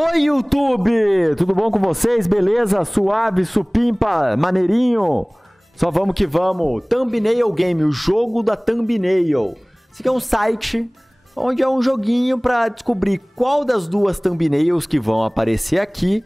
Oi, YouTube! Tudo bom com vocês? Beleza? Suave, supimpa, maneirinho? Só vamos que vamos. Thumbnail Game, o jogo da Thumbnail. Esse aqui é um site onde é um joguinho para descobrir qual das duas thumbnails que vão aparecer aqui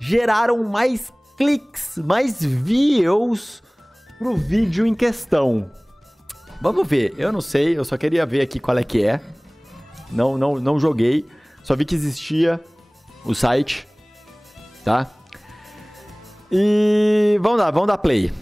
geraram mais cliques, mais views pro vídeo em questão. Vamos ver, eu não sei, eu só queria ver aqui qual é que é. Não, não, não joguei, só vi que existia o site, tá? E vamos lá, vamos dar play.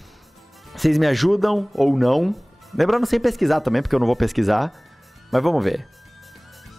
Vocês me ajudam ou não? Lembrando sem pesquisar também, porque eu não vou pesquisar. Mas vamos ver.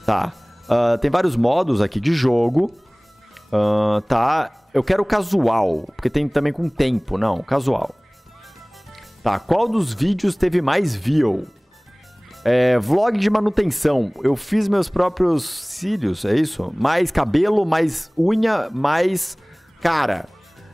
Tá. Uh, tem vários modos aqui de jogo. Uh, tá. Eu quero casual, porque tem também com tempo. Não, casual. Tá. Qual dos vídeos teve mais view? É, vlog de manutenção. Eu fiz meus próprios cílios, é isso? Mais cabelo, mais unha, mais cara.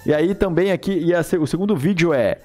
E aí também aqui, e a, o segundo vídeo é...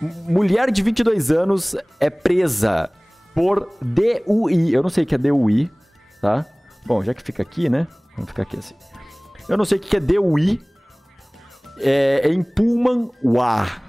Mulher de 22 anos é presa por DUI. Eu não sei o que é DUI, tá? Bom, já que fica aqui, né? Vamos ficar aqui assim. Eu não sei o que é DUI. É, é em Pullman War.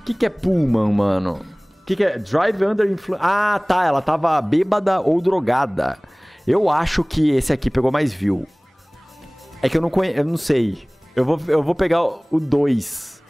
O que, que é Pullman, mano? O que, que é? Drive under influence. Ah, tá. Ela tava bêbada ou drogada. Eu acho que esse aqui pegou mais view. É que eu não conheço. Eu não sei. Eu vou, eu vou pegar o 2.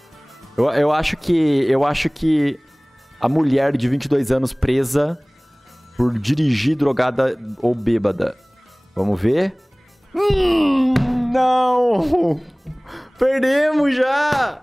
Eu, eu acho que. Eu acho que a mulher de 22 anos presa por dirigir drogada ou bêbada. Vamos ver? Hum, não! Perdemos já!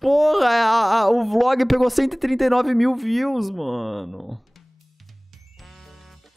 Porra, a, a, o vlog pegou 139 mil views, mano.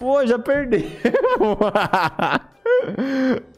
Pô, já perdemos.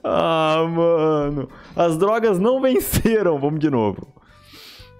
ah, mano. As drogas não venceram. Vamos de novo.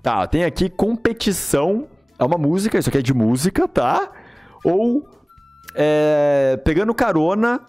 Tá, tem aqui competição. É uma música, isso aqui é de música, tá? Ou é, pegando carona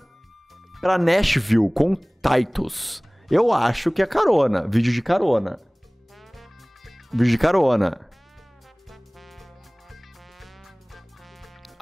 pra Nashville com Titus. Eu acho que é carona. Vídeo de carona. Vídeo de carona.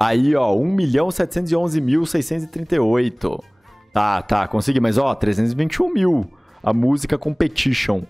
Aí, ó, 1.711.638. Tá, tá, consegui. Mas, ó, 321 mil. A música Competition.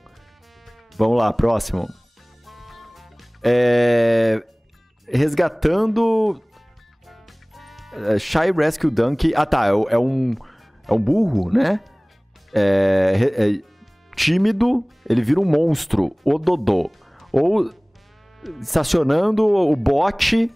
Vamos lá, próximo. É... Resgatando é, Shy Rescue Donkey. Ah, tá. É, é, um, é um burro, né? É, é, tímido, ele vira um monstro. O Dodô. Ou estacionando o bote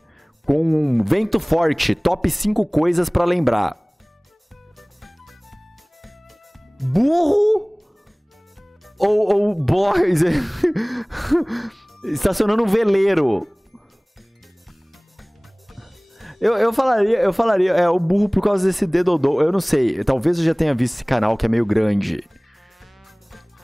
com um vento forte. Top 5 coisas para lembrar. Burro ou, ou boys estacionando um veleiro. Eu, eu falaria, eu falaria, é o burro por causa desse dedodô. Eu não sei, talvez eu já tenha visto esse canal que é meio grande.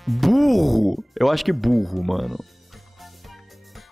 Burro! Eu acho que burro, mano.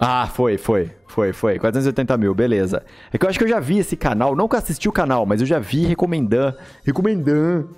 Ah, foi, foi, foi, foi. 480 mil, beleza. É que eu acho que eu já vi esse canal, não que assisti o canal, mas eu já vi recomendando, recomendando,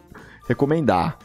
recomendar.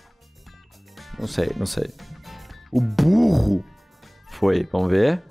Não sei, não sei. O burro foi, vamos ver.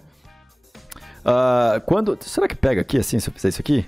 Uh, quando, será que pega aqui assim, se eu fizer isso aqui?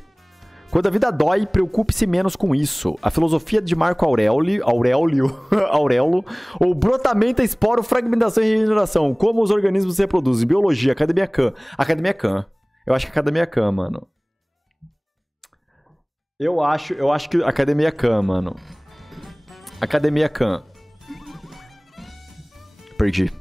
Quando a vida dói, preocupe-se menos com isso. A filosofia de Marco Aurélio, Aurélio, Aurelo, ou brotamento, esporo, fragmentação e regeneração. Como os organismos se reproduzem. Biologia, Academia Khan. Academia Khan. Eu acho que Academia Khan, mano. Eu acho, eu acho que Academia Khan, mano. Academia Khan. Perdi.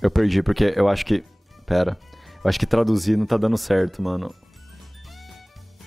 Eu perdi porque eu acho que, pera. Eu acho que traduzir não tá dando certo, mano.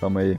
Calma aí.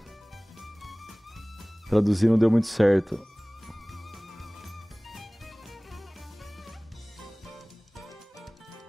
Traduzir não deu muito certo.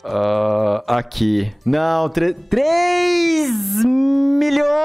Uh, aqui. Não, 3 milhões!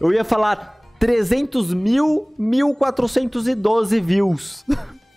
Eu ia falar 300 mil, 1412 views.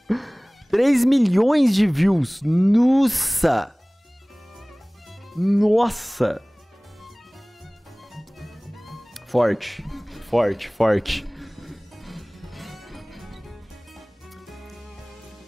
3 milhões de views. Nossa! Nossa! Forte. Forte, forte.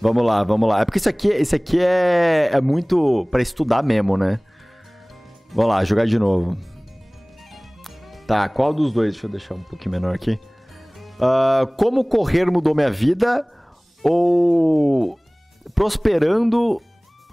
Vamos lá, vamos lá. É porque isso aqui, isso aqui é, é muito para estudar mesmo, né? Vamos lá, jogar de novo. Tá, qual dos dois? Deixa eu deixar um pouquinho menor aqui. Uh, como correr mudou minha vida ou prosperando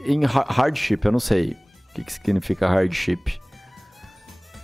em hardship? Eu não sei o que, que significa hardship.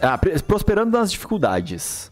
Ah, prosperando nas dificuldades.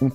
Um,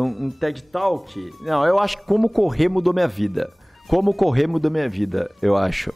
um, TED Talk? Não, eu acho que como correr mudou minha vida. Como correr mudou minha vida, eu acho.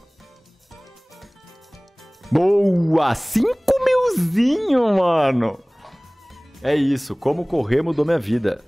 Boa! 5 milzinho, mano! É isso, como correr mudou minha vida.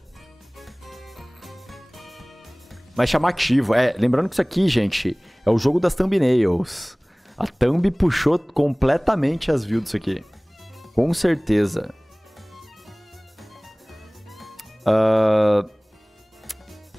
Mais chamativo. É, lembrando que isso aqui, gente, é o jogo das thumbnails. A thumb puxou completamente as views disso aqui. Com certeza. Uh...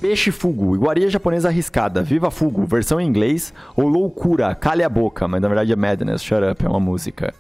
Peixe Fugo, iguaria japonesa arriscada, Viva Fugo, versão em inglês, ou Loucura, Cale a Boca, mas na verdade é Madness, Shut Up, é uma música.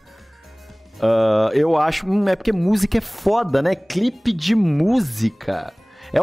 Uh, eu acho, hum, é porque música é foda, né? Clipe de música. É,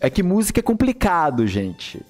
é que música é complicado, gente.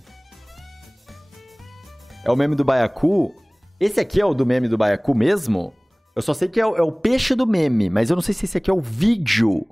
É o meme do Baiacu. Esse aqui é o do meme do Baiacu mesmo? Eu só sei que é o, é o peixe do meme, mas eu não sei se esse aqui é o vídeo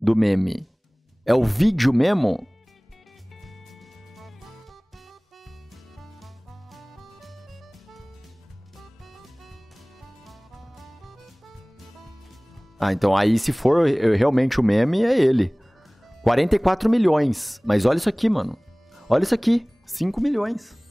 do meme. É o vídeo mesmo? Ah, então aí se for realmente o meme, é ele. 44 milhões. Mas olha isso aqui, mano. Olha isso aqui. 5 milhões.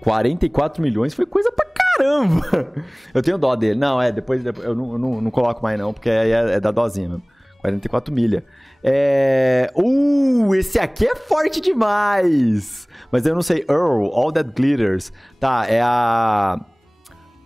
44 milhões foi coisa pra caramba. Eu tenho dó dele. Não, é, depois, depois eu, não, eu não, não, coloco mais não, porque aí é, é da dozinha mesmo. 44 milha. É... Uh, esse aqui é forte demais. Mas eu não sei. Earl, All That Glitters. Tá, é a...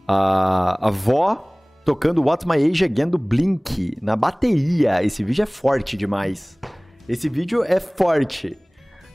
A, avó tocando What's My Age Again do Blink na bateria. Esse vídeo é forte demais. Esse vídeo é forte.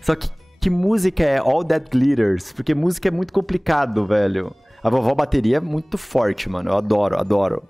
Só que que música é All That Glitters? Porque música é muito complicado, velho. A vovó bateria é muito forte, mano. Eu adoro, adoro.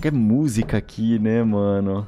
Que é música aqui, né, mano?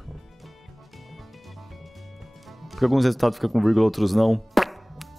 Porque alguns resultados ficam com vírgula, outros não.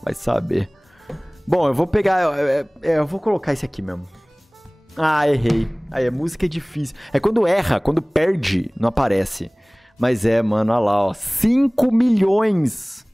Vai saber. Bom, eu vou pegar... É, é, eu vou colocar esse aqui mesmo. Ah, errei. Aí, a música é difícil. É quando erra, quando perde, não aparece. Mas é, mano, olha lá, ó. 5 milhões!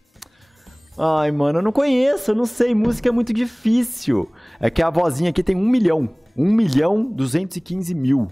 Ai, mano, eu não conheço, eu não sei. Música é muito difícil. É que a vozinha aqui tem 1 milhão. 1 milhão 215 mil.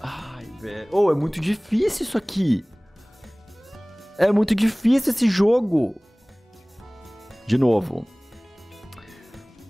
Ai, velho. Oh, é muito difícil isso aqui. É muito difícil esse jogo. De novo.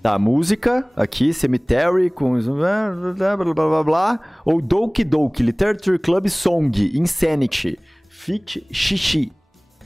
Tá, música, aqui, Cemetery, com blá blá blá blá, ou Doki Doki, Literature Club Song, Insanity, Fit Xixi,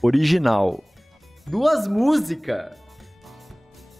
original. Duas músicas!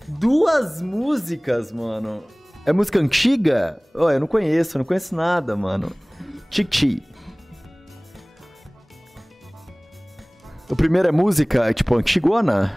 Duas músicas, mano. É música antiga? Oh, eu não conheço, eu não conheço nada, mano. Chichi. O primeiro é música, tipo, antigona?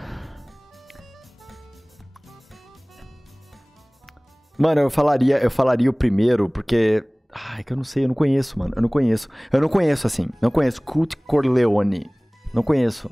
Mano, eu falaria, eu falaria o primeiro, porque. Ai, que eu não sei, eu não conheço, mano. Eu não conheço. Eu não conheço, assim. Não conheço. Cult Corleone. Não conheço.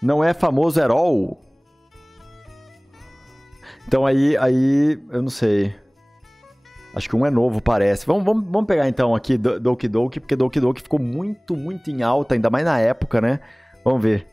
Não é famoso at all. Então aí, aí, eu não sei. Acho que um é novo, parece. Vamos, vamos, vamos pegar então aqui Doki Doki, porque Doki Doki ficou muito, muito em alta, ainda mais na época, né? Vamos ver.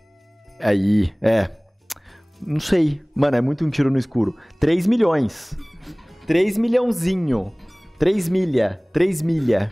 Aí, é. Não sei. Mano, é muito um tiro no escuro. 3 milhões. 3 milhãozinho. 3 milha. 3 milha.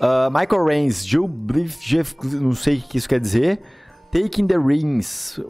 Uh, Michael Reigns, Jill Jeff, não sei o que isso quer dizer. Taking the Rings,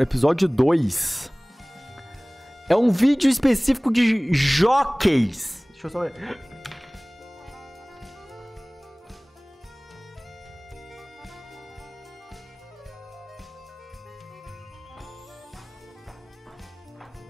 episódio 2. É um vídeo específico de jockeys. Deixa eu só ver.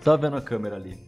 Tá vendo a câmera ali.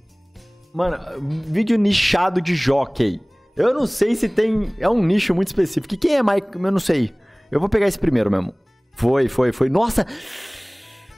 Mano, vídeo nichado de jockey. Eu não sei se tem. É um nicho muito específico. Quem é Mike? Eu não sei. Eu vou pegar esse primeiro mesmo. Foi, foi, foi. Nossa!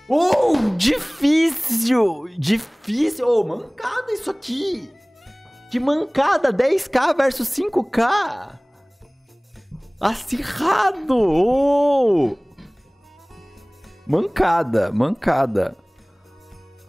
Oh, difícil! Difícil! Oh, mancada isso aqui! Que mancada! 10k versus 5k! Acirrado! Oh! Mancada, mancada.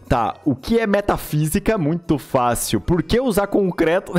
Tá, o que é metafísica? Muito fácil. Por que usar concreto?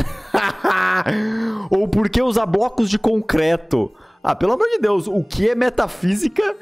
Ou por que usar blocos de concreto? Ah, pelo amor de Deus, o que é metafísica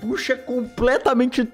puxa completamente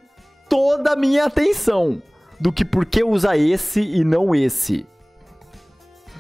toda a minha atenção do que por que usar esse e não esse.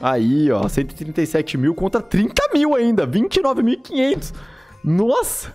Aí, ó, 137 mil contra 30 mil ainda, 29.500. Nossa!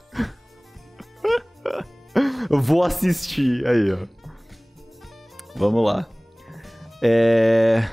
Vou assistir. Aí, ó. Vamos lá. É...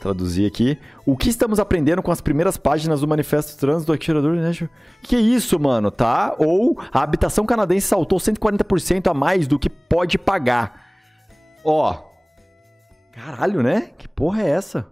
Traduzir aqui. O que estamos aprendendo com as primeiras páginas do Manifesto Trans do Atirador né? Que isso, mano, tá? Ou a habitação canadense saltou 140% a mais do que pode pagar. Ó. Caralho, né? Que porra é essa?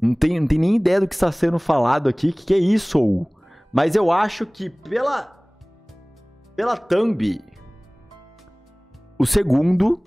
Não tem, não tem nem ideia do que está sendo falado aqui. Que que é isso? Mas eu acho que pela pela thumb o segundo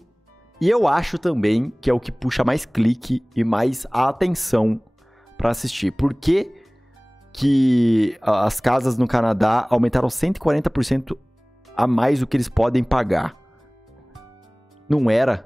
e eu acho também que é o que puxa mais clique e mais atenção para assistir. Por que, que as casas no Canadá aumentaram 140% a mais do que eles podem pagar? Não era.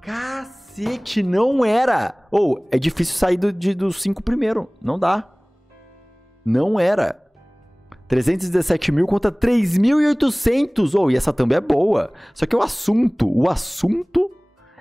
Cacete, não era. Ou, oh, é difícil sair do, de, dos cinco primeiro. Não dá. Não era. 317 mil contra 3.800. Ou, oh, e essa também é boa. Só que o assunto, o assunto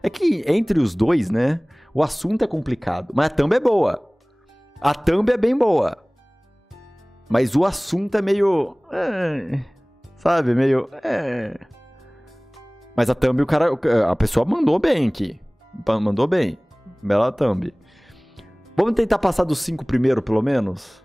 é que entre os dois, né? O assunto é complicado. Mas a thumb é boa. A thumb é bem boa. Mas o assunto é meio. É, sabe? Meio. É. Mas a thumb, o cara. A pessoa mandou bem aqui. Mandou bem. Bela thumb. Vamos tentar passar dos cinco primeiro, pelo menos?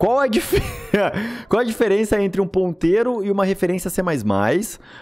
Qual a, dif... Qual a diferença entre um ponteiro e uma referência C++?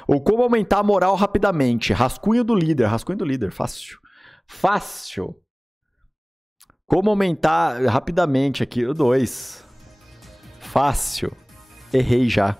Ou como aumentar a moral rapidamente? Rascunho do líder. Rascunho do líder, fácil. Fácil. Como aumentar rapidamente aqui? O 2. Fácil. Errei já.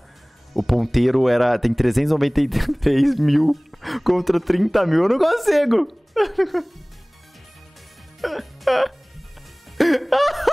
O ponteiro era tem 393 mil contra 30 mil. Eu não consigo.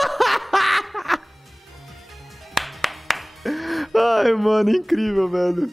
Ai, mano, incrível, velho.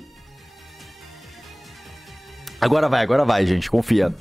Agora vai, agora vai, gente, confia.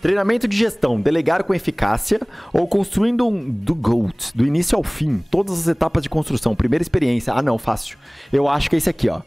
Treinamento de gestão, delegar com eficácia ou construindo um do GOAT, do início ao fim, todas as etapas de construção, primeira experiência. Ah, não, fácil. Eu acho que é esse aqui, ó.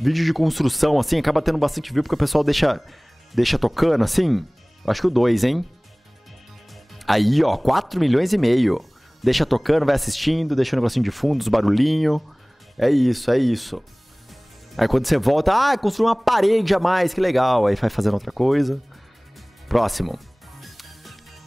Vídeo de construção, assim, acaba tendo bastante view porque o pessoal deixa, deixa tocando, assim. Eu acho que o 2, hein? Aí, ó, 4 milhões e meio. Deixa tocando, vai assistindo, deixa um negocinho de fundo, os barulhinhos. É isso, é isso. Aí quando você volta, ah, construiu uma parede a mais, que legal. Aí vai fazendo outra coisa. Próximo.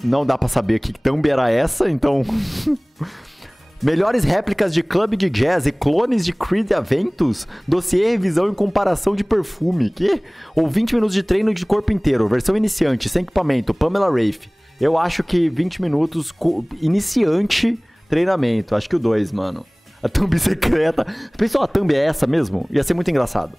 Não dá para saber que thumb era essa, então. Melhores réplicas de clube de jazz e clones de Creed Aventus? Dossiê, revisão e comparação de perfume. Que? Ou 20 minutos de treino de corpo inteiro. Versão iniciante, sem equipamento. Pamela Rafe. Eu acho que 20 minutos iniciante treinamento. Acho que o 2, mano. A thumb secreta. Pessoal, a thumb é essa mesmo? Ia ser muito engraçado.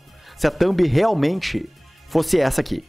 Se a thumb realmente fosse essa aqui.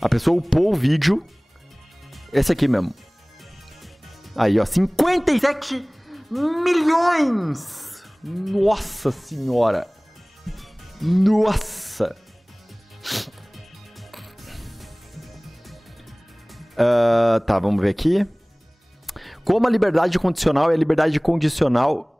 A pessoa upou o vídeo. Esse aqui mesmo. Aí, ó. 57 milhões! Nossa senhora! Nossa! Uh, tá, vamos ver aqui. Como a liberdade condicional e a liberdade condicional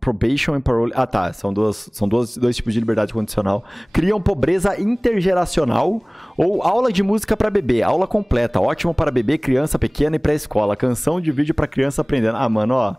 Probation e parole. Ah, tá. São, duas, são duas, dois tipos de liberdade condicional. Criam pobreza intergeracional ou aula de música para bebê. Aula completa. Ótimo para bebê, criança pequena e pré-escola. Canção de vídeo para criança aprendendo. Ah, mano, ó.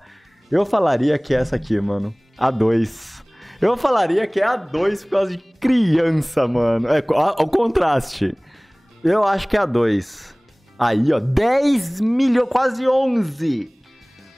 Eu falaria que é essa aqui, mano. A 2. Eu falaria que é a 2 por causa de criança, mano. É, o contraste. Eu acho que é a 2. Aí, ó. 10 milhões, quase 11.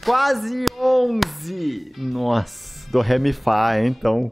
Quase 11! Nossa, do Ré Mi Fá, então.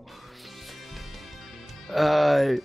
Ai.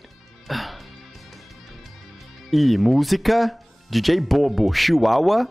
E música, DJ Bobo, Chihuahua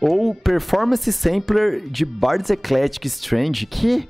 ou Performance Sampler de Bards Eclectic Strange, que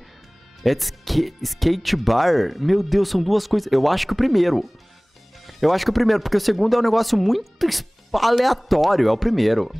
é skate bar. Meu Deus, são duas coisas. Eu acho que o primeiro. Eu acho que o primeiro, porque o segundo é um negócio muito aleatório, é o primeiro.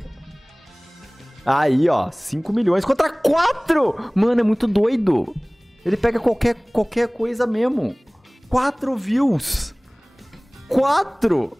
Aí, ó, 5 milhões contra 4! Mano, é muito doido. Ele pega qualquer, qualquer coisa mesmo. 4 views. Quatro!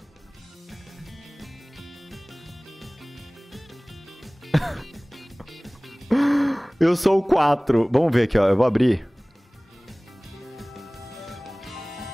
Eu sou o 4. Vamos ver aqui, ó. Eu vou abrir.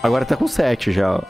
Agora tá com 7 já, ó.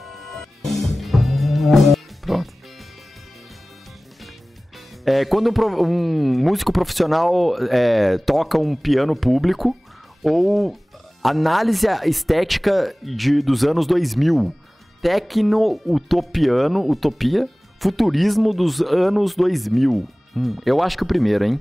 É, quando um, um músico profissional é, toca um piano público ou análise estética de, dos anos 2000. Tecno-utopiano, utopia, futurismo dos anos 2000. Hum, eu acho que o primeiro, hein?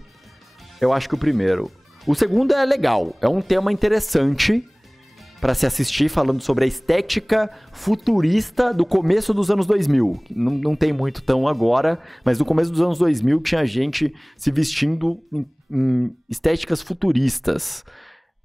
Eu acho que o primeiro. O segundo é legal, é um tema interessante para se assistir, falando sobre a estética futurista do começo dos anos 2000. Não, não tem muito tão agora, mas no começo dos anos 2000 tinha gente se vestindo em, em estéticas futuristas.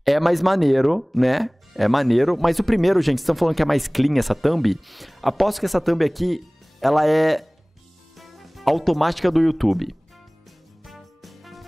É mais maneiro, né? É maneiro. Mas o primeiro, gente, estão falando que é mais clean essa thumb. Aposto que essa thumb aqui, ela é automática do YouTube.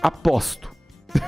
Aposto.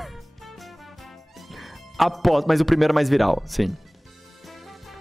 Aposto. Mas o primeiro é mais viral, sim.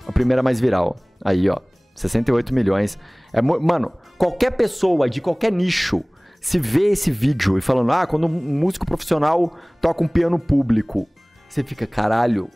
O primeiro é mais viral. Aí, ó. 68 milhões. É, mano, qualquer pessoa de qualquer nicho se vê esse vídeo e falando, ah, quando um músico profissional toca um piano público, você fica, caralho,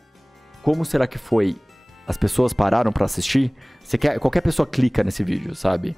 como será que foi? As pessoas pararam para assistir? Você quer, qualquer pessoa clica nesse vídeo, sabe?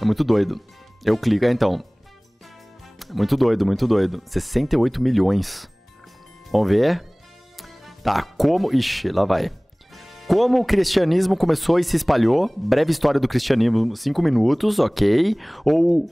É muito doido. Eu clico, é, então. Muito doido, muito doido. 68 milhões. Vamos ver. Tá, como. Ixi, lá vai. Como o cristianismo começou e se espalhou. Breve história do cristianismo, 5 minutos, ok. Ou.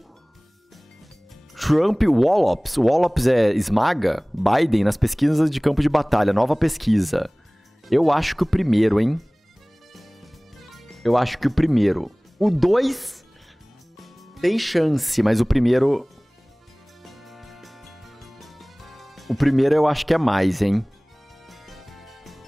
Trump Wallops. Wallops é esmaga Biden nas pesquisas de campo de batalha. Nova pesquisa. Eu acho que o primeiro, hein? Eu acho que o primeiro. O 2 tem chance, mas o primeiro. O primeiro eu acho que é mais, hein?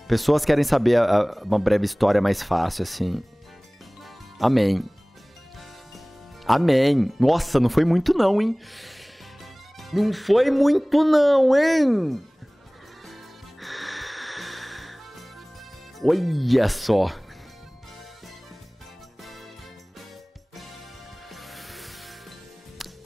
Pessoas querem saber a, a, uma breve história mais fácil, assim. Amém. Amém. Nossa, não foi muito não, hein? Não foi muito não, hein? Olha só.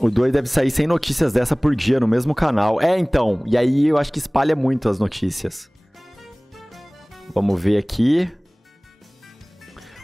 O 2 deve sair sem notícias dessa por dia no mesmo canal. É, então. E aí eu acho que espalha muito as notícias. Vamos ver aqui.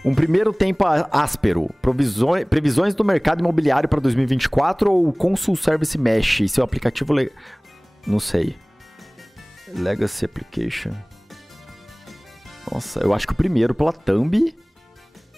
Um primeiro tempo áspero. Provisões, previsões do mercado imobiliário para 2024 ou o Consul Service Mesh? Seu aplicativo. Le... Não sei. Legacy Application. Nossa, eu acho que o primeiro pela thumb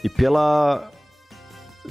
e pela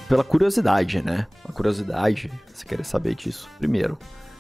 pela curiosidade, né? A curiosidade, você querer saber disso. Primeiro.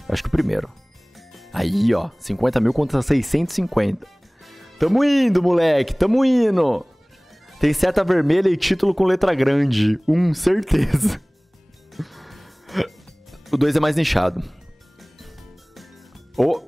Acho que o primeiro. Aí, ó, 50 mil contra 650. Tamo indo, moleque, tamo indo. Tem seta vermelha e título com letra grande. Um, certeza. O 2 é mais nichado. Ô, oh,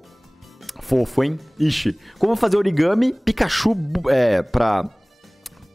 fofo, hein? Ixi. Como fazer origami Pikachu é, pra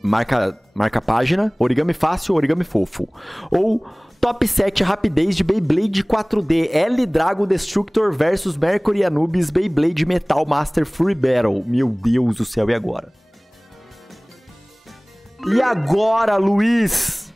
marca, marca página, origami fácil, origami fofo. Ou Top 7 rapidez de Beyblade 4D L Drago Destructor versus Mercury Anubis Beyblade Metal Master Free Battle. Meu Deus do céu, e agora? E agora, Luiz?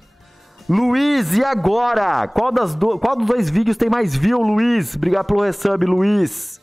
Luiz, e agora? Qual, das do... Qual dos dois vídeos tem mais view, Luiz? Obrigado pelo resub, Luiz.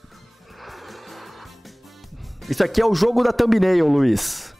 Isso aqui é o jogo da thumbnail, Luiz.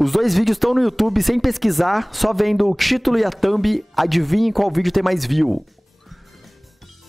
Os dois vídeos estão no YouTube sem pesquisar, só vendo o título e a thumb. Adivinhe qual vídeo tem mais view.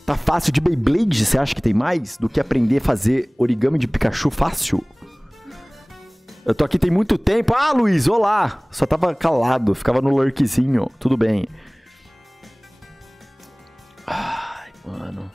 Tá fácil de Beyblade? Você acha que tem mais do que aprender a fazer origami de Pikachu fácil? Eu tô aqui tem muito tempo. Ah, Luiz, olá! Só tava calado, ficava no lurkzinho. Tudo bem. Ai, mano.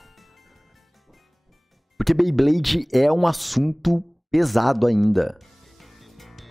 Porque Beyblade é um assunto pesado ainda.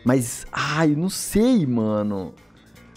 Mas, ai, não sei, mano.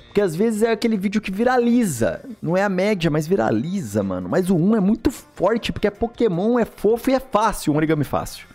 Porque às vezes é aquele vídeo que viraliza. Não é a média, mas viraliza, mano. Mas o 1 é muito forte, porque é Pokémon, é fofo e é fácil, um origami fácil.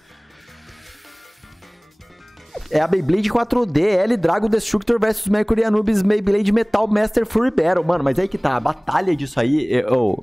É a Beyblade 4D, L Dragon Destructor vs Mercury Anubis Beyblade Metal Master Fury Battle. Mano, mas aí que tá, a batalha disso aí. É, oh.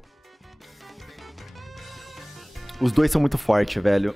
Os dois são muito fortes, velho.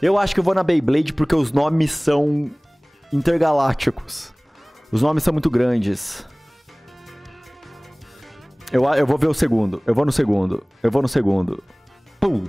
Eu acho que eu vou na Beyblade porque os nomes são intergalácticos. Os nomes são muito grandes. Eu, eu vou ver o segundo. Eu vou no segundo. Eu vou no segundo. Pum.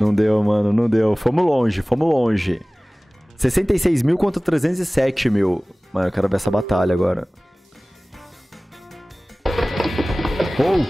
Não deu, mano, não deu. Fomos longe, fomos longe. 66 mil contra 307 mil. Mano, eu quero ver essa batalha agora. Oh!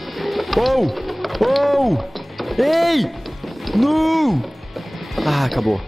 Oh! Oh! Ei! Não! Ah, acabou.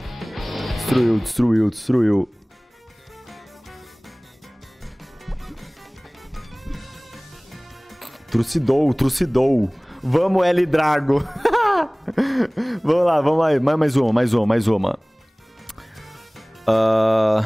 Destruiu, destruiu, destruiu. Trucidou, trucidou. Vamos, L Drago. vamos lá, vamos lá. Mais, mais uma, mais uma, mais uma. Uh...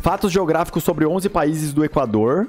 Fatos geográficos sobre 11 países do Equador.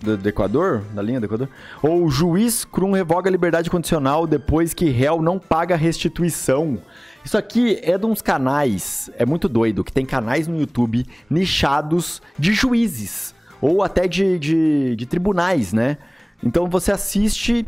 Do, do, Equador? Da linha do Equador? Ou juiz Krum revoga a liberdade condicional depois que réu não paga restituição. Isso aqui é de uns canais, é muito doido, que tem canais no YouTube nichados de juízes. Ou até de, de, de tribunais, né? Então você assiste.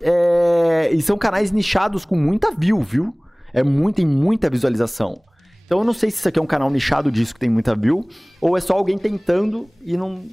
É, e são canais nichados com muita view, viu? É muito, tem muita visualização. Então eu não sei se isso aqui é um canal nichado disso que tem muita view, ou é só alguém tentando e não.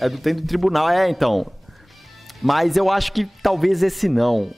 É do tempo do tribunal. É, então. Mas eu acho que talvez esse não.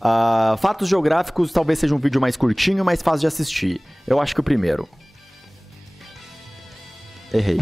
Uh, fatos geográficos talvez seja um vídeo mais curtinho, mais fácil de assistir. Eu acho que o primeiro. Errei.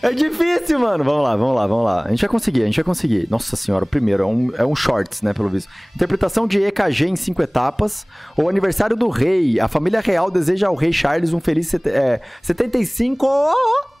É difícil, mano. Vamos lá, vamos lá, vamos lá. A gente vai conseguir, a gente vai conseguir. Nossa senhora, o primeiro é um, é um shorts, né, pelo visto. Interpretação de EKG em cinco etapas. O aniversário do rei. A família real deseja ao rei Charles um feliz é, 75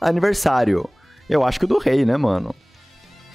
aniversário. Eu acho que o do rei, né, mano?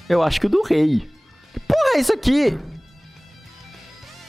Eu acho que o do rei. Que porra é isso aqui?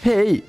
Rei.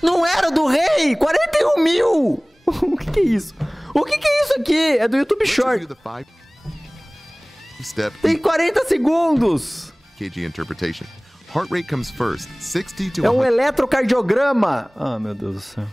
Não era do rei! 41 mil! o que, que é isso? O que, que é isso aqui? É do YouTube Short. Step Tem 40 segundos. KG interpretation. Heart rate comes first. 60 to É um eletrocardiograma. Ah, meu Deus do céu.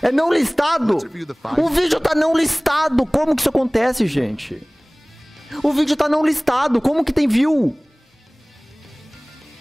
É não listado. O vídeo tá não listado. Como que isso acontece, gente? O vídeo tá não listado. Como que tem view?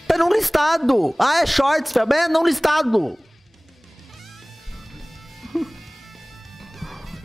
Tá não listado. Ah, é shorts, é não listado.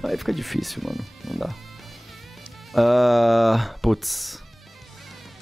Aí fica difícil, mano. Não dá. Uh, putz.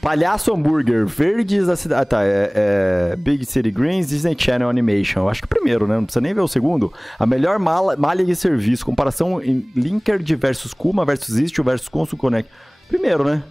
Palhaço Hambúrguer, Verdes da cidade. Ah, tá. É, é, Big City Greens, Disney Channel Animation. Eu acho que o primeiro, né? Não precisa nem ver o segundo. A melhor mala, malha de serviço. Comparação em Linkerd versus Kuma versus Istio versus Consul Connect. Primeiro, né?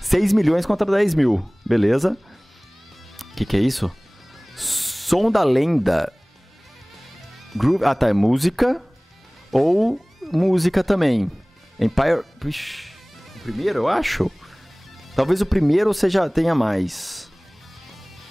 6 milhões contra 10 mil. Beleza. O que, que é isso? Som da lenda. Groove. Ah, tá. É música. Ou música também. Empire. O primeiro, eu acho. Talvez o primeiro seja tenha mais.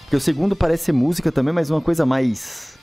Porque o segundo parece ser música também, mas uma coisa mais.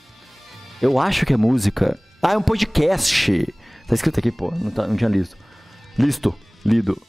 Eu acho que é música. Ah, é um podcast. Tá escrito aqui, pô. Não, tá, não tinha listo. Listo. Lido.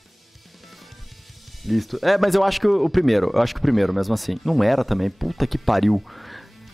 Listo. É, mas eu acho que o, o, primeiro. Eu acho que o primeiro, mesmo assim. Não era também. Puta que pariu.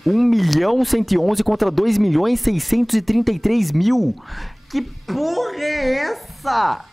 1 milhão 111 contra 2 milhões 633 mil. Que porra é essa?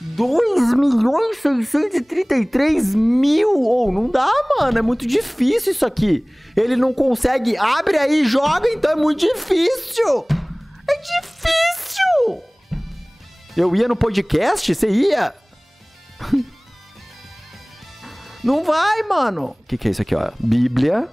2 milhões 633 mil! Ou oh, não dá, mano. É muito difícil isso aqui. Ele não consegue. Abre aí, joga, então é muito difícil. É difícil. Eu ia no podcast? Você ia? não vai, mano. O que, que é isso aqui, ó? Bíblia.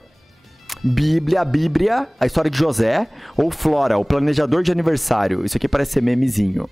Bíblia, Bíblia, a história de José, ou Flora, o planejador de aniversário. Isso aqui parece ser memezinho.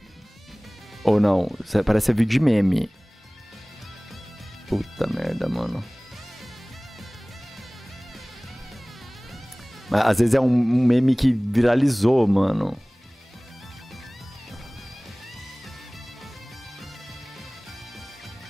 Ou não, isso parece ser vídeo de meme. Puta merda, mano. Mas às vezes é um meme que viralizou, mano.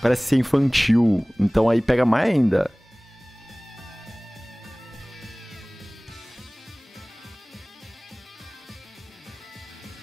Parece ser infantil. Então aí pega mais ainda.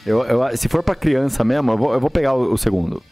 Eu, eu, se for pra criança mesmo, eu vou, eu vou pegar o, o, segundo.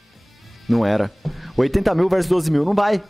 Não era. 80 mil versus 12 mil. Não vai.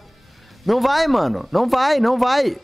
Não vai, mano. Não vai, não vai.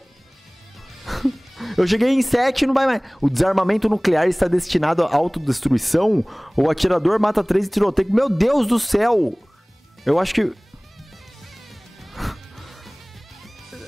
eu cheguei em 7 e não vai mais. O desarmamento nuclear está destinado à autodestruição? O atirador mata 3 e tiroteio. Meu Deus do céu! Eu acho que...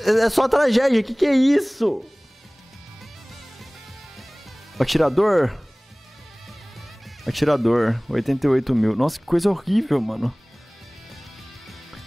É só tragédia. O que, que é isso? O atirador... Atirador, 88 mil. Nossa, que coisa horrível, mano.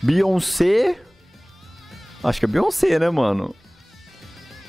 Beyoncé. Acho que é Beyoncé, né, mano?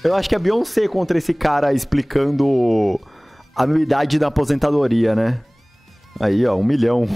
Eu acho que é Beyoncé contra esse cara explicando a anuidade da aposentadoria, né? Aí, ó, um milhão.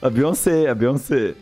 a Beyoncé, a Beyoncé.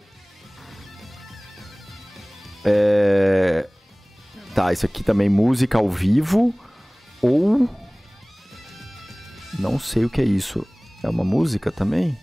É... Tá, isso aqui também música ao vivo ou não sei o que é isso. É uma música também?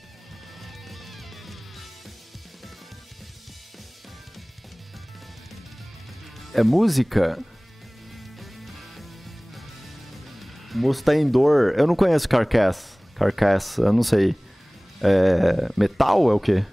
É música? Mustang Eu não conheço Carcass. Carcass, eu não sei. É... Metal é o quê?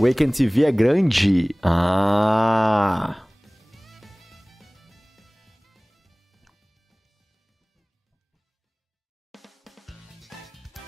Weekend TV é grande? Ah...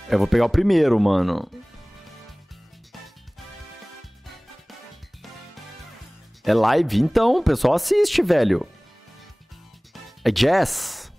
Eu vou pegar o primeiro, mano. É live? Então, o pessoal assiste, velho. É jazz.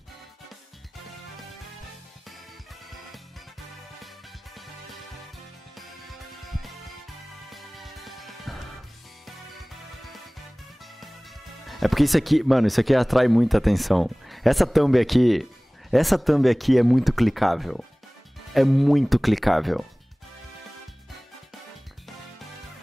É porque isso aqui, mano, isso aqui atrai muita atenção. Essa thumb aqui, essa thumb aqui é muito clicável é muito clicável.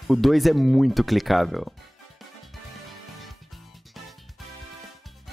O 2 é muito clicável.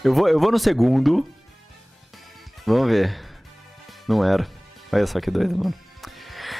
Eu vou, eu vou no segundo. Vamos ver. Não era. Olha só que doido, mano.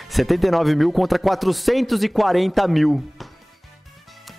79 mil contra 440 mil.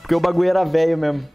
Porque o bagulho era velho mesmo.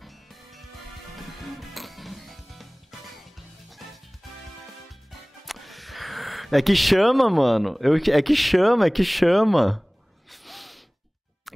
É que chama, mano. Eu, é que chama, é que chama.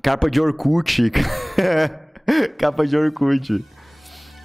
Capa de Orkut. Capa de Orkut.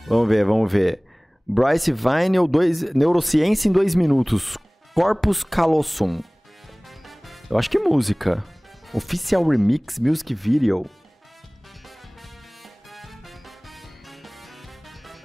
Vamos ver, vamos ver. Bryce Vinyl, dois, Neurociência em dois minutos. Corpus Callosum. Eu acho que é música. Oficial Remix Music Video.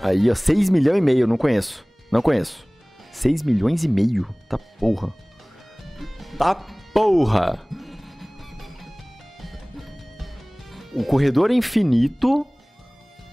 Aí, ó, 6 milhões e meio, não conheço. Não conheço. 6 milhões e meio. Tá porra. Tá porra. O corredor infinito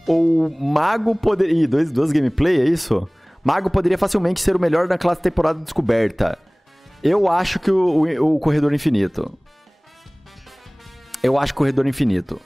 ou Mago poderia. Ih, dois, duas gameplay, é isso? Mago poderia facilmente ser o melhor na classe temporada descoberta. Eu acho que o, o, o corredor infinito. Eu acho corredor infinito.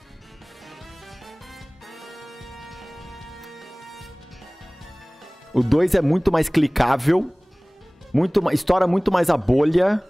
O 2 é muito mais clicável, muito, estoura muito mais a bolha,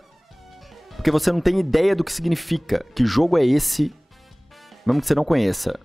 porque você não tem ideia do que significa. Que jogo é esse, mesmo que você não conheça.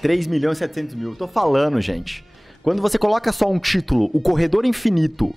Três milhões e 700 mil. Tô falando, gente. Quando você coloca só um título, O Corredor Infinito,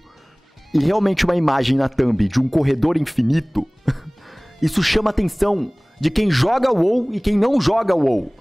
e realmente uma imagem na thumb de um corredor infinito, isso chama atenção de quem joga WoW e quem não joga WoW.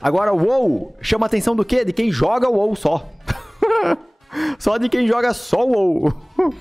Agora, WoW chama atenção do quê? De quem joga WoW só. só de quem joga só WoW.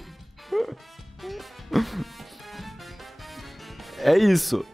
é isso.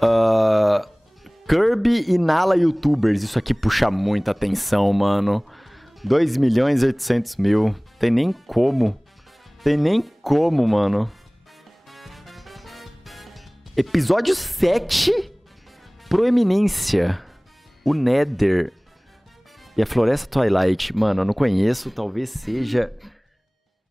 Uh, Kirby inala youtubers. Isso aqui puxa muita atenção, mano. 2 milhões e 800 mil. Tem nem como. Tem nem como, mano. Episódio 7. Proeminência. O Nether. E a Floresta Twilight. Mano, eu não conheço. Talvez seja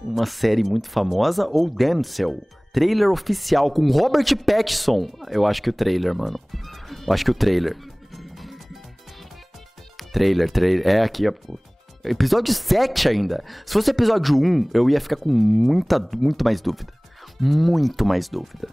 uma série muito famosa. Ou Damsel. Trailer oficial com Robert Pattinson. Eu acho que o trailer, mano. Eu acho que o trailer. Trailer, trailer. É aqui, ó. Episódio 7 ainda. Se fosse episódio 1, eu ia ficar com muita, muito mais dúvida. muito mais dúvida.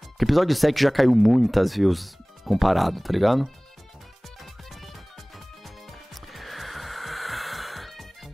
Porque episódio 7 já caiu muitas views comparado, tá ligado?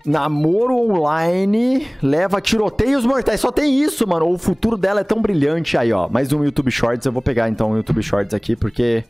Namoro online leva tiroteios mortais. Só tem isso, mano. O futuro dela é tão brilhante. Aí, ó. Mais um YouTube Shorts. Eu vou pegar então o YouTube Shorts aqui, porque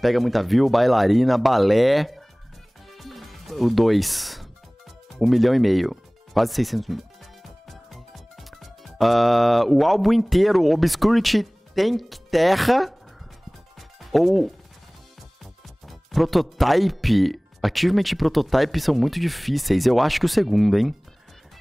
pega muita view. Bailarina, balé. O 2. Um milhão e meio. Quase 600 mil. Uh, o álbum inteiro, Obscurity Tank Terra ou Prototype Achievement e Prototype são muito difíceis. Eu acho que o segundo, hein?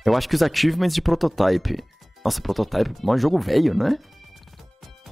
Eu acho que os achievements de Prototype... Nossa, Prototype um jogo velho, né?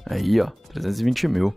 Aí, ó. 320 mil.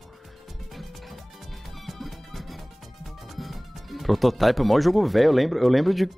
Prototype é o maior jogo velho. Eu lembro, eu lembro de,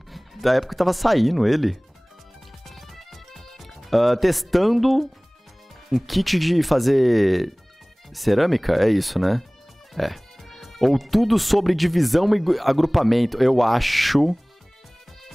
da época que tava saindo ele. Uh, testando um kit de fazer cerâmica. É isso, né? É. Ou tudo sobre divisão e agrupamento. Eu acho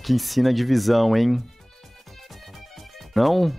que ensina divisão, hein? Não?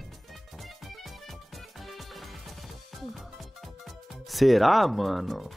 Será, mano?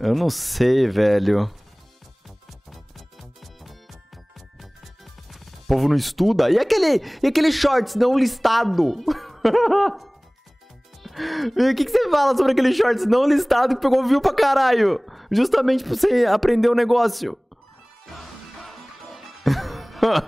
Eu não sei, velho. O povo não estuda. E aquele, e aquele shorts não listado? o que, que você fala sobre aquele shorts não listado que pegou view pra caralho? Justamente pra você aprender o um negócio.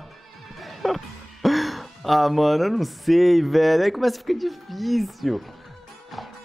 ah, mano, eu não sei, velho. Aí começa a ficar difícil.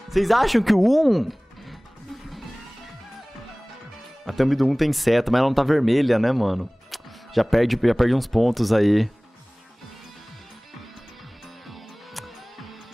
Vocês acham que o 1... A thumb do 1 tem seta, mas ela não tá vermelha, né, mano? Já perde, já perde uns pontos aí.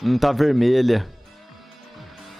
Não tá vermelha.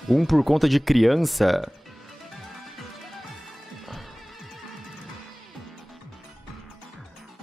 Um por conta de criança.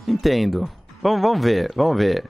Entendo. Vamos, vamos ver, vamos ver.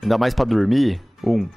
Ainda mais pra dormir. Um.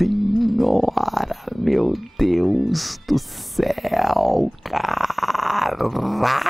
Senhora, meu Deus do céu, caralho,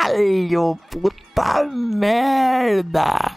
puta merda.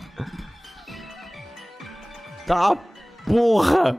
Tá, porra!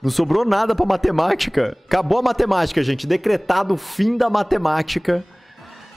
Não sobrou nada pra matemática. Acabou a matemática, gente. Decretado o fim da matemática.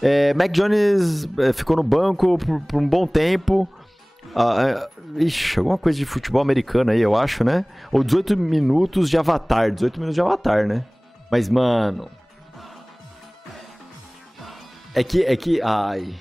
É, Mac Jones é, ficou no banco por, por um bom tempo. Ah, é, ixi, alguma coisa de futebol americano aí, eu acho, né? Ou 18 minutos de Avatar. 18 minutos de Avatar, né? Mas, mano. É que. É que. Ai.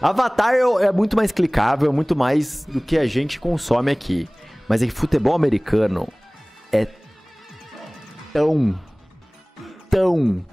Avatar é, é muito mais clicável, é muito mais do que a gente consome aqui. Mas é que futebol americano é tão, tão,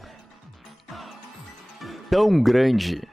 tão grande.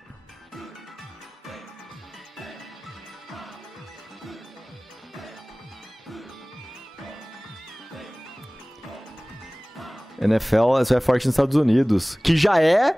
NFL é forte nos Estados Unidos, que já é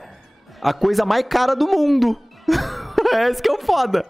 a coisa mais cara do mundo. é isso que é o foda.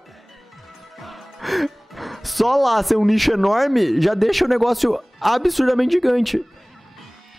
Só lá ser um nicho enorme já deixa o negócio absurdamente gigante.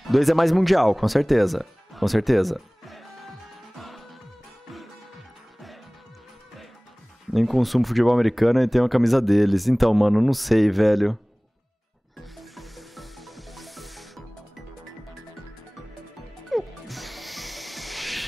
Dois é mais mundial, com certeza. Com certeza. Nem consumo futebol americano e tem uma camisa deles. Então, mano, não sei, velho.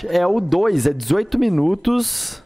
É o 2, é 18 minutos.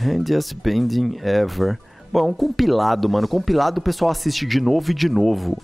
Handiest bending ever. Bom, é um compilado, mano. Compilado o pessoal assiste de novo e de novo.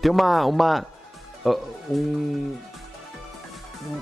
Tem uma. uma uh, um,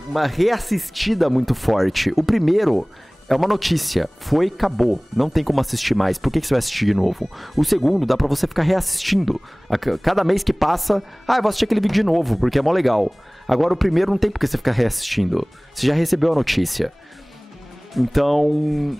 uma reassistida muito forte. O primeiro é uma notícia. Foi, acabou. Não tem como assistir mais. Por que, que você vai assistir de novo? O segundo dá pra você ficar reassistindo. A cada mês que passa, ah, eu vou assistir aquele vídeo de novo, porque é mó legal. Agora o primeiro não tem por que você ficar reassistindo. Você já recebeu a notícia. Então,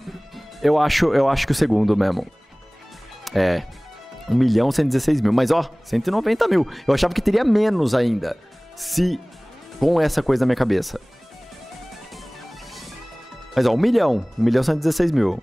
eu acho, eu acho que o segundo mesmo. É. 1 milhão 116 mil. Mas ó, 190 mil. Eu achava que teria menos ainda. Se. Com essa coisa na minha cabeça. Mas ó, 1 milhão. 1 milhão 116 mil.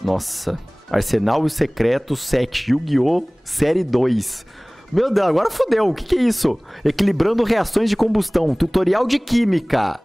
Nossa. Arsenal e Secreto 7. Yu-Gi-Oh! Série 2. Meu Deus, agora fodeu. O que, que é isso? Equilibrando reações de combustão. Tutorial de química.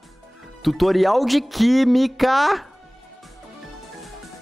Tutorial de química.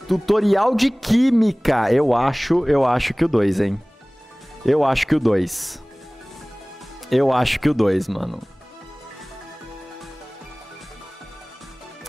Tutorial de química. Eu acho, eu acho que o 2, hein? Eu acho que o 2. Eu acho que o 2, mano.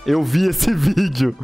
Eu vi esse vídeo.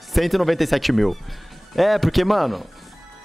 197 mil. É, porque, mano,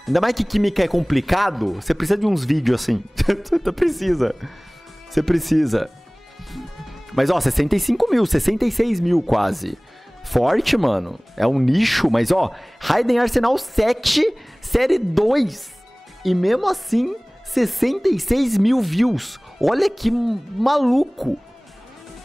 ainda mais que química é complicado, você precisa de uns vídeos assim. Você precisa. Você precisa. Mas, ó, 65 mil, 66 mil quase. Forte, mano. É um nicho, mas, ó, Raiden Arsenal 7, série 2. E mesmo assim, 66 mil views. Olha que maluco.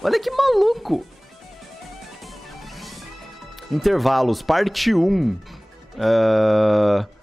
Olha que maluco. Intervalos, parte 1. Uh,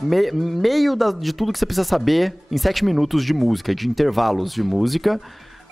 me, meio da, de tudo que você precisa saber em 7 minutos de música, de intervalos de música.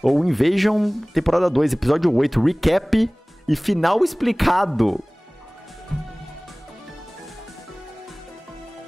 Ou Invasion, temporada 2, episódio 8, recap e final explicado.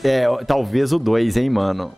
É, talvez o 2, hein, mano.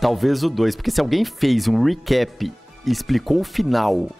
Talvez o 2, porque se alguém fez um recap e explicou o final,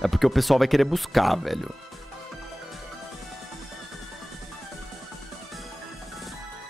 é porque o pessoal vai querer buscar, velho.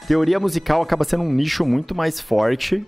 Teoria musical acaba sendo um nicho muito mais forte.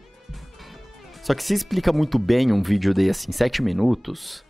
Só que se explica muito bem um vídeo de assim, 7 minutos,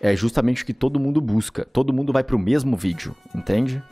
é justamente o que todo mundo busca. Todo mundo vai pro mesmo vídeo, entende?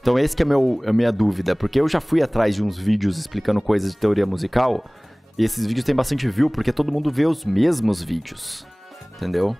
Então esse que é meu, a minha dúvida, porque eu já fui atrás de uns vídeos explicando coisas de teoria musical, e esses vídeos têm bastante view porque todo mundo vê os mesmos vídeos. Entendeu?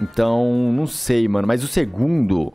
Então, não sei, mano. Mas o segundo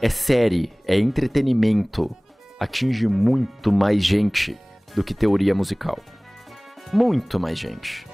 é série, é entretenimento. Atinge muito mais gente do que teoria musical. Muito mais gente.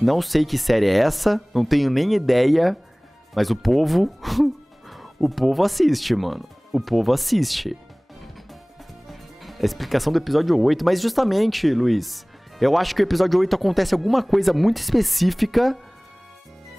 Não sei que série é essa, não tenho nem ideia, mas o povo. o povo assiste, mano. O povo assiste. A explicação do episódio 8, mas justamente, Luiz, eu acho que o episódio 8 acontece alguma coisa muito específica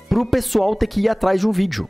pro pessoal ter que ir atrás de um vídeo.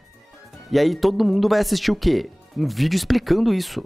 E aí todo mundo vai assistir o quê? Um vídeo explicando isso.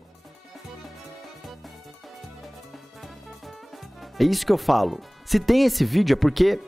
É isso que eu falo. Se tem esse vídeo é porque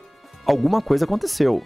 alguma coisa aconteceu.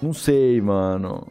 Não sei, mano.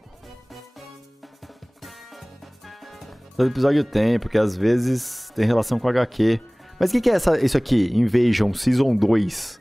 Todo episódio tem, porque às vezes tem relação com HQ. Mas o que, que, é essa, isso aqui? Invasion Season 2.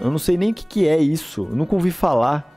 Eu não sei nem o que, que é isso. Eu nunca ouvi falar.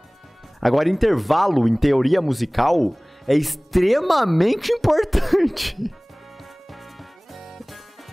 Agora, intervalo em teoria musical é extremamente importante.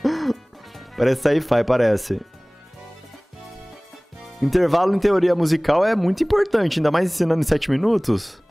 parece sci-fi, parece. Intervalo em teoria musical é muito importante, ainda mais ensinando em 7 minutos.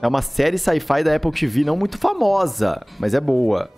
É uma série sci-fi da Apple TV não muito famosa, mas é boa.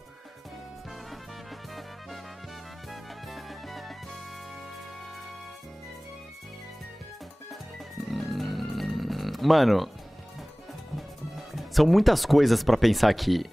Mano, são muitas coisas para pensar aqui.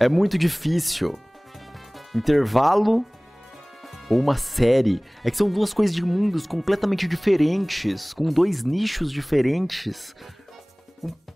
É muito difícil. Intervalo ou uma série. É que são duas coisas de mundos completamente diferentes, com dois nichos diferentes.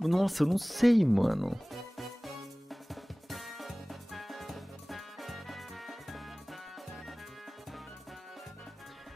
Nossa, eu não sei, mano.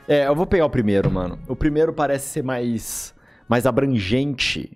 É, eu vou pegar o primeiro, mano. O primeiro parece ser mais mais abrangente.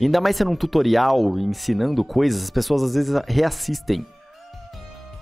Ainda mais sendo um tutorial ensinando coisas, as pessoas às vezes reassistem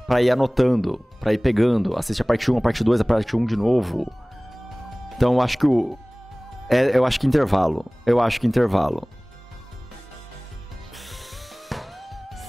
para ir anotando, para ir pegando, assiste a parte 1, a parte 2, a parte 1 de novo. Então eu acho que o é, eu acho que intervalo. Eu acho que intervalo.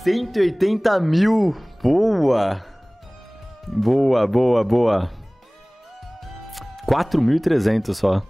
180 mil. Boa. Boa, boa, boa. 4.300 só.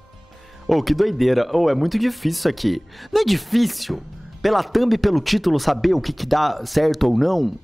Oh, que doideira. Oh, é muito difícil isso aqui. Não é difícil? Pela thumb e pelo título saber o que, que dá certo ou não?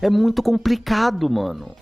É muito complicado, mano.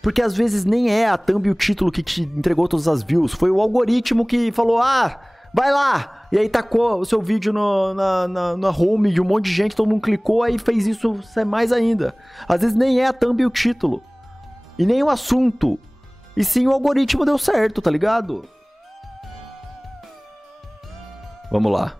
Porque às vezes nem é a thumb e o título que te entregou todas as views. Foi o algoritmo que falou, ah, vai lá. E aí tacou o seu vídeo no, na, na, na home de um monte de gente, todo mundo clicou, aí fez isso mais ainda. Às vezes nem é a thumb e o título. E nem o assunto. E sim o algoritmo deu certo, tá ligado? Vamos lá.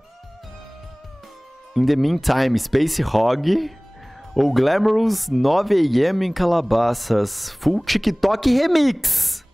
In the Meantime, Space Hog ou Glamorous 9am em Calabasas. Full TikTok Remix.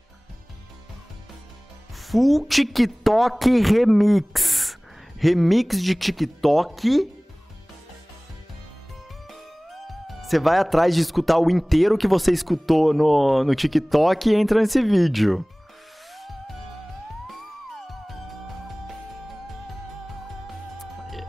Full TikTok Remix. Remix de TikTok. Você vai atrás de escutar o inteiro que você escutou no, no TikTok e entra nesse vídeo.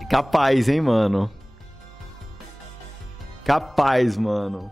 Capaz, hein, mano? Capaz, mano.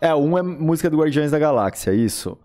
É, um é música do Guardiões da Galáxia, isso.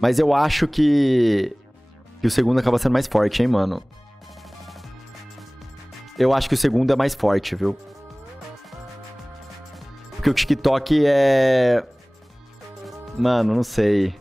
Mas eu acho que. que o segundo acaba sendo mais forte, hein, mano? Eu acho que o segundo é mais forte, viu? Porque o TikTok é. Mano, não sei.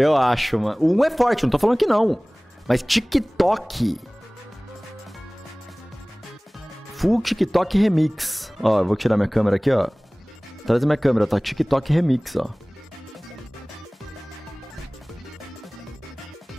Eu acho, mano. O um é forte, não tô falando que não. Mas TikTok. Full TikTok Remix. Ó, vou tirar minha câmera aqui, ó. Traz minha câmera, tá? TikTok Remix, ó.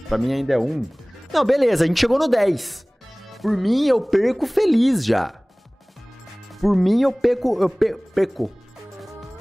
Pra mim ainda é um. Não, beleza, a gente chegou no 10. Por mim, eu perco feliz já. Por mim, eu perco. Eu pe perco.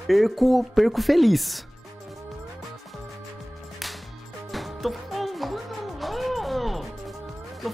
Perco, perco feliz.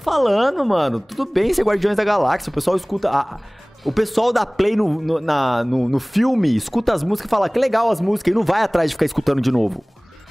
Falando, mano. Tudo bem ser Guardiões da Galáxia. O pessoal escuta. A, o pessoal da Play no, no, na, no, no filme escuta as músicas e fala que legal as músicas e não vai atrás de ficar escutando de novo.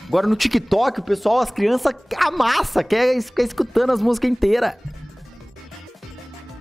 Agora no TikTok, o pessoal, as crianças amassa, quer ficar escutando as músicas inteiras.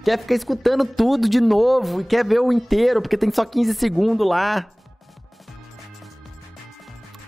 Quer ficar escutando tudo de novo e quer ver o inteiro, porque tem só 15 segundos lá.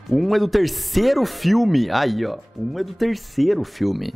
Um é do terceiro filme. Aí, ó. Um é do terceiro filme.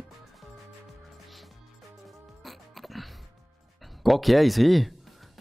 Qual que é isso aí?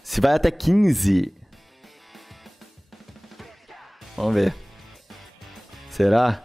Se vai até 15. Vamos ver. Será?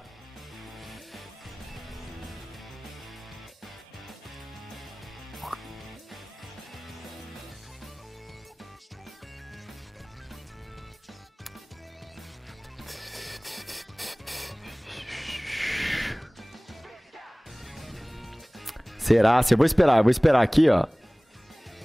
Será? Se eu vou esperar, eu vou esperar aqui, ó.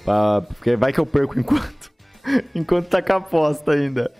Pra... Porque vai que eu perco enquanto. enquanto tá com a aposta ainda.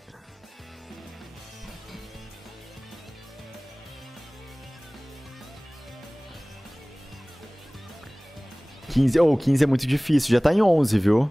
Quinze, ou oh, 15 é muito difícil, já tá em 11, viu?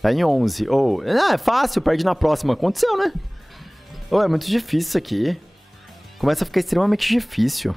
Tá em 11. Ou, oh, ah, é fácil, perde na próxima. Aconteceu, né? Ou oh, é muito difícil isso aqui. Começa a ficar extremamente difícil.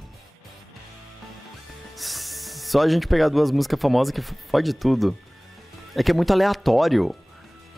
Só a gente pegar duas músicas famosas que fode tudo. É que é muito aleatório.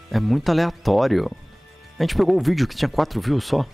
É muito aleatório. A gente pegou o vídeo que tinha quatro views só.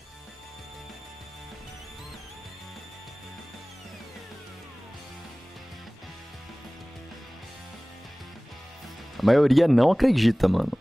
A maioria não acredita, mano.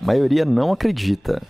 A maioria não acredita.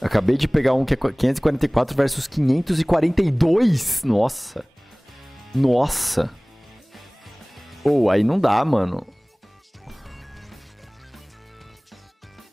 Acabei de pegar um que é 544 versus 542. Nossa. Nossa. Ou aí não dá, mano.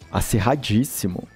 Acirradíssimo.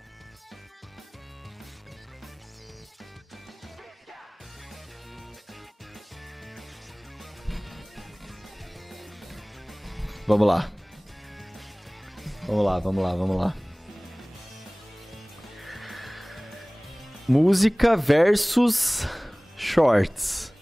Vamos lá. Vamos lá, vamos lá, vamos lá. Música versus shorts.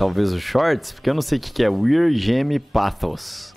Talvez os shorts, porque eu não sei o que é Weird Gem Pathos.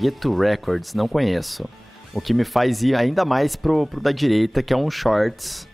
Get to Records, não conheço. O que me faz ir ainda mais pro, pro da direita, que é um shorts.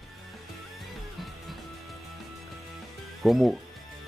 Como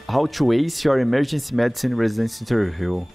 How to Ace Your Emergency Medicine Residence Interview.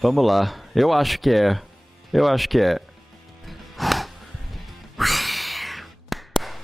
Vamos lá. Eu acho que é. Eu acho que é.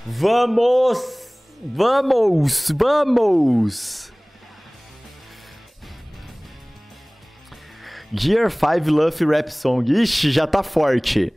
Vamos! Vamos! Vamos! Gear 5 Luffy Rap Song. Ixi, já tá forte.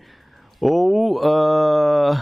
Ou. Uh,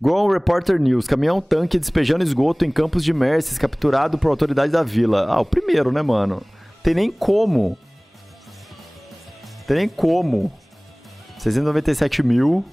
Grown Reporter News. Caminhão tanque despejando esgoto em campos de Merces, capturado por autoridade da vila. Ah, o primeiro, né, mano? Tem nem como. Tem nem como. 697 mil.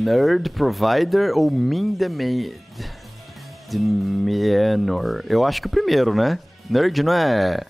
Nerd Provider ou Min the Menor? Eu acho que o primeiro, né? Nerd não é.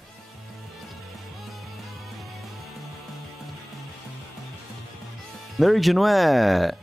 Nerd não é.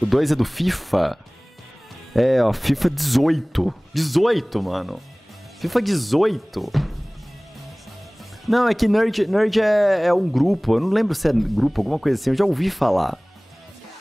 O 2 é do FIFA? É, ó, FIFA 18. 18, mano. FIFA 18. Não, é que Nerd, Nerd é, é, um grupo. Eu não lembro se é grupo, alguma coisa assim. Eu já ouvi falar.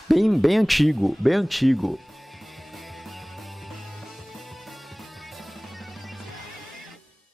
Bem, bem antigo, bem antigo.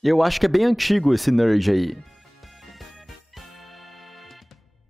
Eu acho que é bem antigo esse Nerd aí.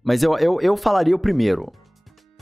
Mas eu, eu, eu falaria o primeiro.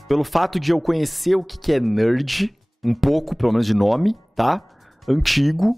Pelo fato de eu conhecer o que, que é nerd, um pouco, pelo menos de nome, tá? Antigo.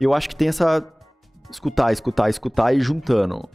Eu acho que tem essa escutar, escutar, escutar e juntando.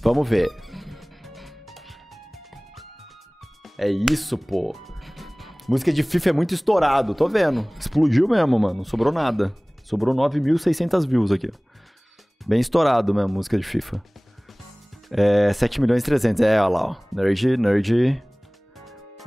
Vamos ver. É isso, pô. Música de FIFA é muito estourado, tô vendo. Explodiu mesmo, mano. Não sobrou nada. Sobrou 9.600 views aqui. Bem estourado mesmo, música de FIFA. É, 7 milhões e 300. É, olha lá, ó. Nerd, nerd.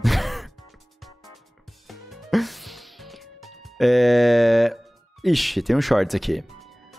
é... Ixi, tem um shorts aqui.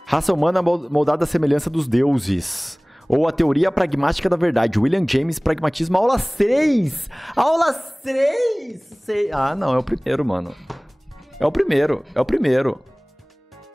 Raça humana moldada à semelhança dos deuses. Ou a teoria pragmática da verdade. William James, pragmatismo, aula 6! Aula 6! Ah, não, é o primeiro, mano. É o primeiro, é o primeiro.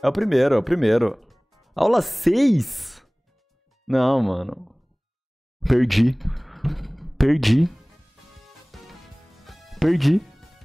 É o primeiro, é o primeiro. Aula 6? Não, mano. Perdi. Perdi. Perdi.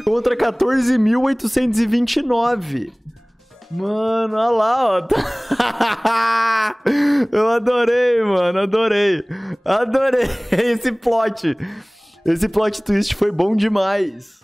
Contra 14.829. Mano, olha lá, ó. Eu adorei, mano. Adorei. Adorei esse plot. Esse plot twist foi bom demais.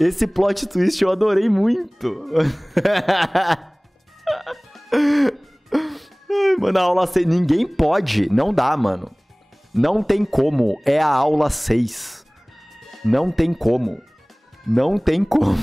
Esse plot twist eu adorei muito. mano, a aula 6. Ninguém pode. Não dá, mano. Não tem como. É a aula 6. Não tem como. Não tem como.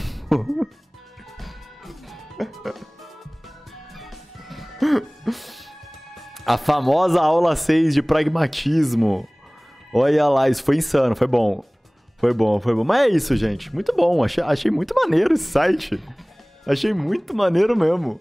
A famosa aula 6 de pragmatismo. Olha lá, isso foi insano, foi bom. Foi bom, foi bom. Mas é isso, gente. Muito bom. Achei, achei muito maneiro esse site. Achei muito maneiro mesmo.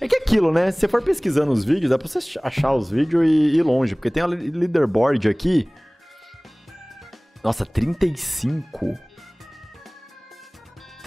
É que aquilo, né? Se você for pesquisando os vídeos, dá pra você achar os vídeos e ir longe. Porque tem a leaderboard aqui. Nossa, 35.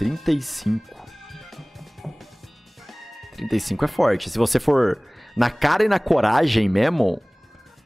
35. 35 é forte. Se você for na cara e na coragem mesmo,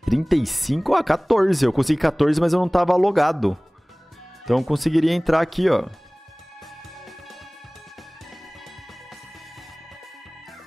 35 a 14. Eu consegui 14, mas eu não tava logado. Então eu conseguiria entrar aqui, ó.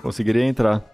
Conseguiria entrar.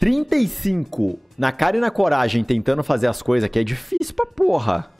35 na cara e na coragem tentando fazer as coisas aqui é difícil pra porra.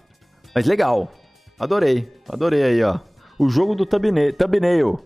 Mas legal. Adorei. Adorei aí, ó. O jogo do thumbnail. thumbnail.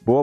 Boa, boa.